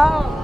Wow.